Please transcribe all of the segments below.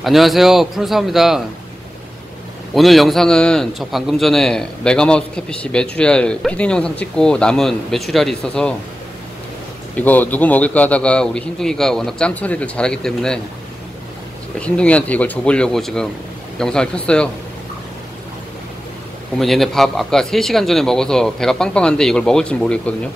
안녕하세요. 푸른사입니다. 오늘 영상은 저 방금 전에 megamouth catfish 메추리알 feeding 영상 찍고 남은 메추리알이 있어서 이거 누구 먹을까 하다가 우리 흰둥이가 워낙 짬 처리를 잘하기 때문에 흰둥이한테 이걸 줘보려고 지금 영상을 켰어요. 보면 얘네 밥 아까 3시간 전에 먹어서 배가 빵빵한데 이걸 먹을지 모르겠거든요.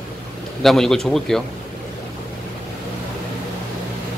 한번 이걸 줘볼게요.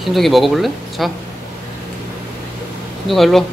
흰둥이 먹어볼래? 자 흰둥아 일로와?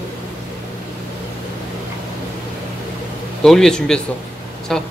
널 위해 준비했어. 자.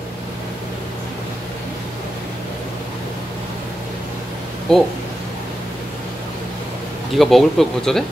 어? 네가 먹을 걸 거절해?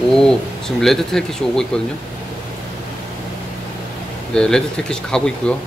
오 지금 red tail cat이 오고 있거든요. 네 red tail cat이 가고 있고요.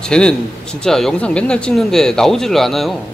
쟤는 진짜 영상 맨날 찍는데 나오지를 않아요.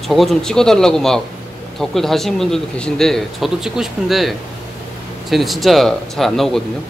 저거 좀 찍어달라고 막 댓글 다시는 분들도 계신데 저도 찍고 싶은데 쟤는 진짜 잘 안 나오거든요.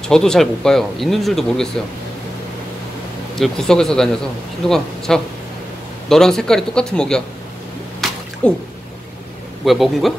저도 잘 못 봐요. 있는 줄도 모르겠어요. 늘 구석에서 다녀서 흰둥아 자 너랑 색깔이 똑같은 먹이야 오 뭐야 먹은 거야?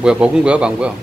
뭐야 먹은 거야? 만 거야?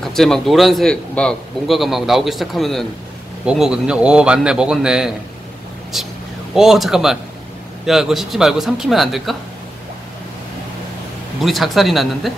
갑자기 막 노란색 막 뭔가가 막 나오기 시작하면은 먹은 거거든요 오 맞네 먹었네 침. 오 잠깐만 야 그거 씹지 말고 삼키면 안 될까? 물이 작살이 났는데?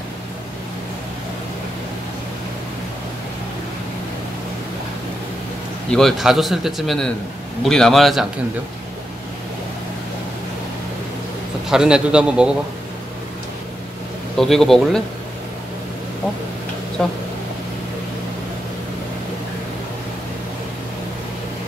이걸 다 줬을 때쯤에는 물이 남아나지 않겠는데요? 다른 애들도 한번 먹어봐. 너도 이거 먹을래? 어? 자.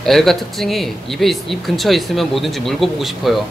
엘가 특징이 입에 있- 입 근처에 있으면 뭐든지 물고 보고 싶어요.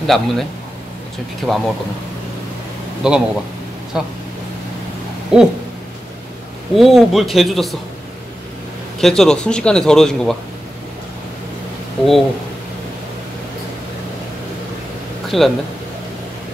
근데 안 무네. 좀 비켜봐 안 먹을 거면. 너가 먹어봐. 자. 오! 오, 물 개 조졌어. 개 쩔어. 순식간에 더러워진 거 봐. 오. 큰일 났네.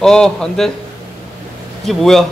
어, 안 돼. 이게 뭐야?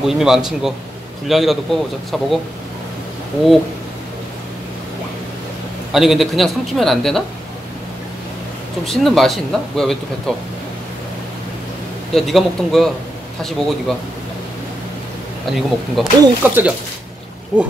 뭐 이미 망친 거. 분량이라도 뽑아보자. 자, 먹어. 오. 아니, 근데 그냥 삼키면 안 되나? 좀 씻는 맛이 있나? 뭐야, 왜 또 뱉어? 야, 네가 먹던 거야. 다시 먹어, 네가. 아니, 이거 먹던가. 오, 깜짝이야. 오.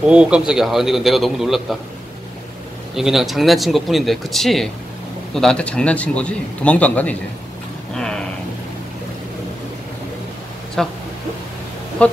오, 깜짝이야. 아, 근데 이건 내가 너무 놀랐다. 이거 그냥 장난친 것 뿐인데. 그치? 너 나한테 장난친 거지? 도망도 안 가네, 이제. 음. 자. 헛.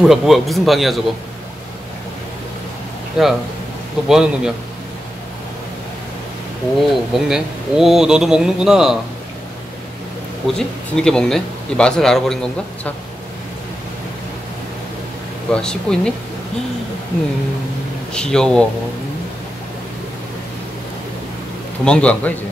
뭐야, 뭐야. 무슨 방이야, 저거. 야, 너 뭐 하는 놈이야? 오, 먹네. 오, 너도 먹는구나. 뭐지? 뒤늦게 먹네? 이 맛을 알아버린 건가? 자. 뭐야, 씹고 있니? 음, 귀여워. 도망도 안 가, 이제.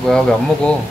뭐야, 왜 안 먹어?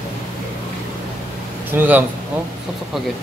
주는 사람, 어? 섭섭하게.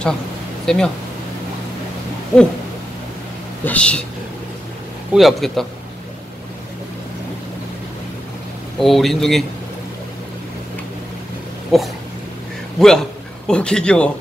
자, 쌤이야. 오! 야, 씨. 꼬리 아프겠다. 오, 우리 흰둥이. 오, 뭐야. 오, 개 귀여워.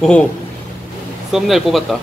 오, 썸네일 뽑았다.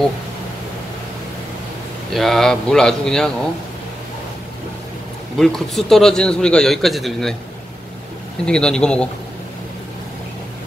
오. 야, 물 아주 그냥, 어? 물 급수 떨어지는 소리가 여기까지 들리네. 흰둥이, 넌 이거 먹어.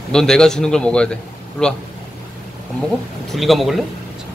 넌 내가 주는 걸 먹어야 돼. 일로 와. 안 먹어? 둘리가 먹을래? 자.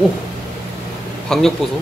오! 박력 보소.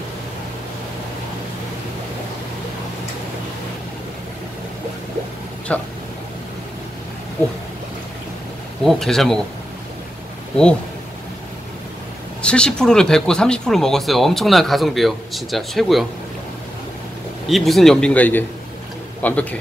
자. 오. 오, 개 잘 먹어. 오. 70%를 뱉고 30% 먹었어요. 엄청난 가성비예요. 진짜 최고요. 이 무슨 연비인가 이게. 완벽해.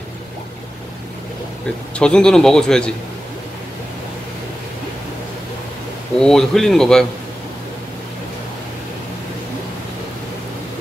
저 정도는 먹어줘야지. 오, 흘리는 거 봐요.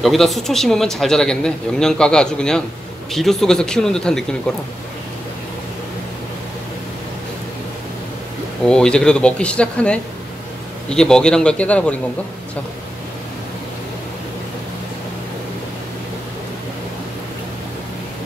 여기다 수초 심으면 잘 자라겠네. 영양가가 아주 그냥 비료 속에서 키우는 듯한 느낌일 거라. 오, 이제 그래도 먹기 시작하네. 이게 먹이란 걸 깨달아 버린 건가? 자.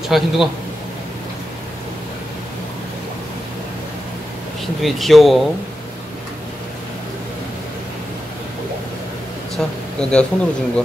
자, 흰둥아. 흰둥이 귀여워. 자, 이건 내가 손으로 주는 거야.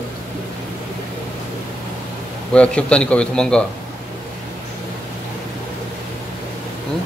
뭐야, 귀엽다니까 왜 도망가? 응?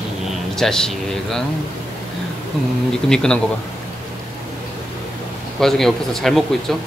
이, 이 자식은, 음, 미끈미끈한 거 봐. 그 와중에 옆에서 잘 먹고 있죠?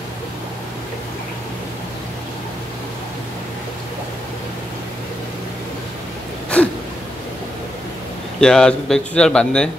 야, 맥주 잘 맞네.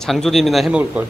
장조림이나 해 먹을 걸.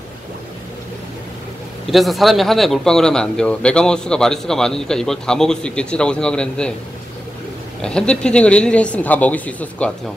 이래서 사람이 하나에 몰빵을 하면 안 돼요. 메가마우스가 마리수가 많으니까 이걸 다 먹을 수 있겠지라고 생각을 했는데 예, 핸드피딩을 일일이 했으면 다 먹일 수 있었을 것 같아요.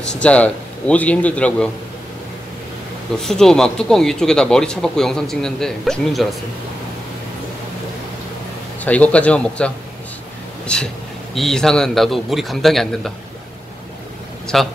진짜 오지게 힘들더라고요. 그 수조 막 뚜껑 위쪽에다 머리 쳐박고 영상 찍는데 죽는 줄 알았어요. 자, 이것까지만 먹자. 이제 이 이상은 나도 물이 감당이 안 된다. 자,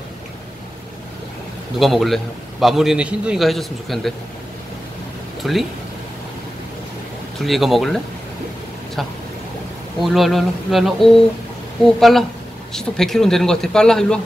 누가 먹을래? 마무리는 흰둥이가 해줬으면 좋겠는데. 둘리? 둘리 이거 먹을래? 자. 오, 일로와, 일로와, 일로와, 일로와. 오, 오, 빨라. 시속 100km 되는 것 같아. 빨라, 일로와.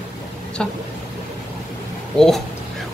자. 오,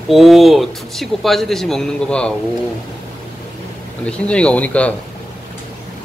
오, 툭 치고 빠지듯이 먹는 거 봐. 오. 근데 흰둥이가 오니까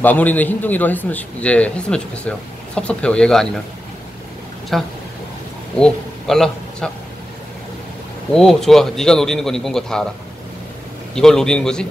마무리는 흰둥이로 했으면, 좋- 이제 했으면 좋겠어요. 섭섭해요, 얘가 아니면. 자. 오, 빨라. 자. 오, 좋아. 네가 노리는 건 이건 거 다 알아. 이걸 노리는 거지?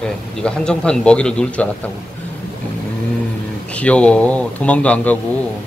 그래, 네가 한정판 먹이를 놓을 줄 알았다고. 음, 귀여워. 도망도 안 가고.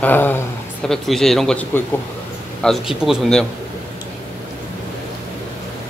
아, 새벽 2시에 이런 거 찍고 있고 아주 기쁘고 좋네요.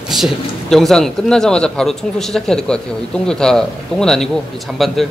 이제 영상 끝나자마자 바로 청소 시작해야 될 것 같아요. 이 똥들 다 똥은 아니고 이 잔반들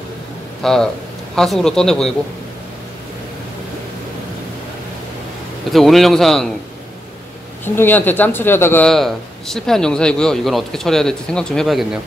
다 하수구로 떠내 보내고. 여튼 오늘 영상 흰둥이한테 짬 처리하다가 실패한 영상이고요. 이건 어떻게 처리해야 될지 생각 좀 해봐야겠네요.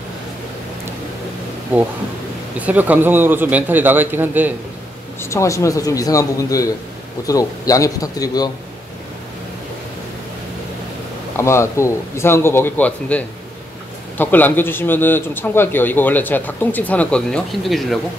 뭐이 새벽 감성으로 좀 멘탈이 나가 있긴 한데 시청하시면서 좀 이상한 부분들 모쪼록 양해 부탁드리고요. 아마 또 이상한 거 먹일 것 같은데 댓글 남겨주시면은 좀 참고할게요. 이거 원래 제가 닭똥집 사놨거든요. 흰둥이 주려고.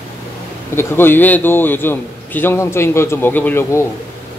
근데 그거 이외에도 요즘 비정상적인 걸 좀 먹여보려고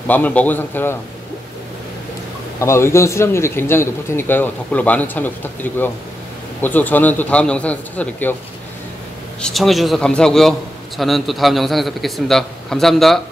마음을 먹은 상태라 아마 의견 수렴률이 굉장히 높을 테니까요. 댓글로 많은 참여 부탁드리고요. 그쪽 저는 또 다음 영상에서 찾아뵐게요. 시청해주셔서 감사하고요. 저는 또 다음 영상에서 뵙겠습니다. 감사합니다.